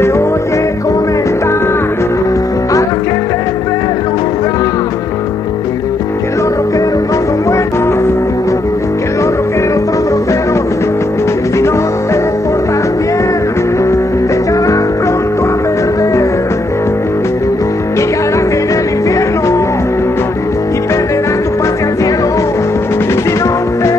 leones.